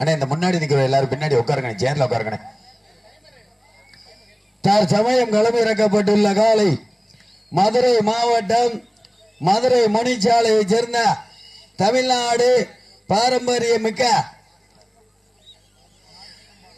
அண்ணே இந்த முன்னாடி நிற்கிற எல்லாரும் பின்னாடி உட்காருங்க சேர்ல உட்காருங்க தற்சமயம் சமயம் இறக்கப்பட்டுள்ள காலை மதுரை மாவட்டம் மதுரை மணிச்சாலையை சேர்ந்த தமிழ்நாடு பாரம்பரியமிக்க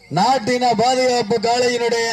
நாட்டின பாதுகாப்பு காளையினுடைய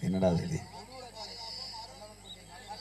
என்னடா இது?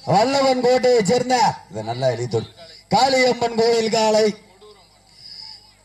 வல்லவன் கோட்டையை சேர்ந்த இதை நல்லா எழுதி காளியம்மன் கோயில் காலை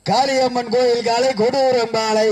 காளியம்மன் கோயில் காலை கொடூரம் காலை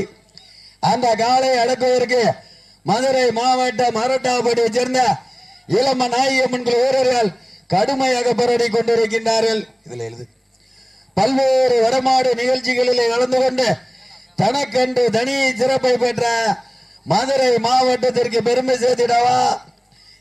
அந்த காலை அடக்குவதற்கு மதுரை மாவட்டம் அரட்டாபடியை சேர்ந்த இளம நாயம்மன்கள் வீரர்கள் கடுமையாக போராடி கொண்டிருக்கின்றார்கள். இதில் எழுது. பல்வேறு வடமாடு நிகழ்ச்சிகளில் கலந்து கொண்டு தனக்கென்று தனி சிறப்பை பெற்ற மதுரை மாவட்டத்திற்கு பெருமை சேர்த்திடவா?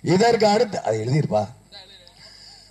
இதற்கு அடுத்து அதை எழுதியிருப்பா.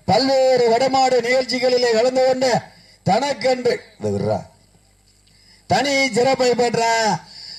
பல்வேறு வடமாடு நிகழ்ச்சிகளிலே கலந்து கொண்டு தனக்கென்று இதை விடுறா. தனி சிறப்பை பெற்ற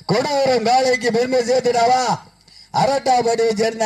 கொடூரம் காலைக்கு பெருமை சேர்த்துடாவா? அரட்டாபடியை சேர்ந்த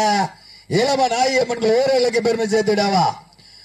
இளம நாயம்மன் வீரர்களுக்கு பெருமை சேர்த்துடாவா?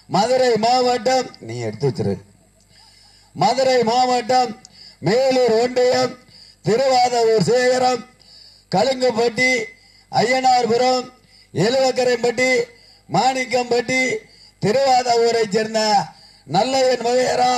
மதுரை மாவட்டம் நீ எடுத்து வச்சிரு. மதுரை மாவட்டம் மேலூர் ஒன்றியம் திருவாதூர் சேகரம் கலுங்கப்பட்டி ஐயனார்புரம் எழுவக்கரைப்பட்டி மாணிக்கம்பட்டி திருவாதூரை சேர்ந்த நல்லையன் வகையரா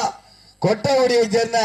கொட்டகுடியைச் சேர்ந்த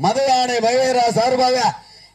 மதையானை வகையரா சார்பாக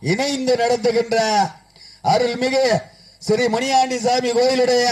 இணைந்து நடத்துகின்ற அருள்மிகு ஸ்ரீ முனியாண்டி சாமி கோயிலுடைய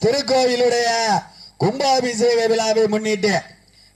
திருக்கோயிலுடைய கும்பாபிஷேக விழாவை முன்னிட்டு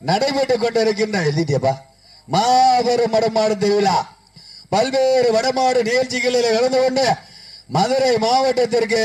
நடைபெற்றுக் கொண்டிருக்கின்ற எழுதிட்டியப்பா மாபெரும் வடமாடு திருவிழா பல்வேறு வடமாடு நிகழ்ச்சிகளில் கலந்து கொண்டு மதுரை மாவட்டத்திற்கு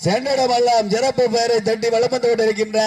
சென்றிடமெல்லாம் சிறப்பு பெயரை தட்டி வளம் வந்து கொண்டிருக்கின்ற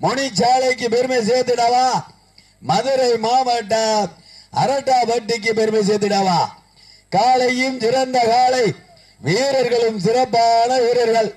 மணிச்சாலைக்கு பெருமை சேர்த்திடவா மதுரை மாவட்டம் அரட்டா பட்டிக்கு பெருமை சேர்த்திடவா? காலையும் சிறந்த காலை வீரர்களும் சிறப்பான வீரர்கள்.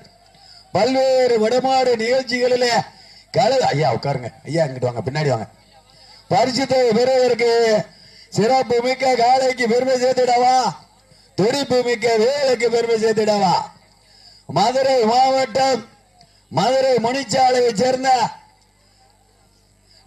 பல்வேறு வடமாடு நிகழ்ச்சிகளிலே கல ஐயா உட்காருங்க. ஐயா இங்கிட்டு வாங்க. பின்னாடி வாங்க. பரிசுத்தை பெறுவதற்கு சிறப்பு மிக்க காலைக்கு பெருமை சேர்த்திடவா? துடிப்பு மிக்க வேலைக்கு பெருமை சேர்த்திடவா? மதுரை மாவட்டம் மதுரை முனிச்சாலையை சேர்ந்த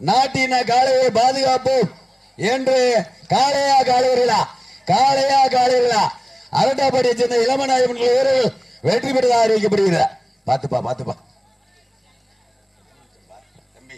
நாட்டின காலையை பாதுகாப்போம். என்று காளையா காளையர்களா? காளையா காளையர்களா? அரட்டாப்படியை சேர்ந்த இளமநாயகன் வீரர்கள் வெற்றி பெற்றதாக அறிவிக்கப்படுகிறார் பாத்துப்பா தம்பி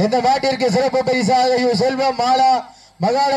இந்த நாட்டிற்கு சிறப்பு பரிசாக செல்வம் மாலா மகால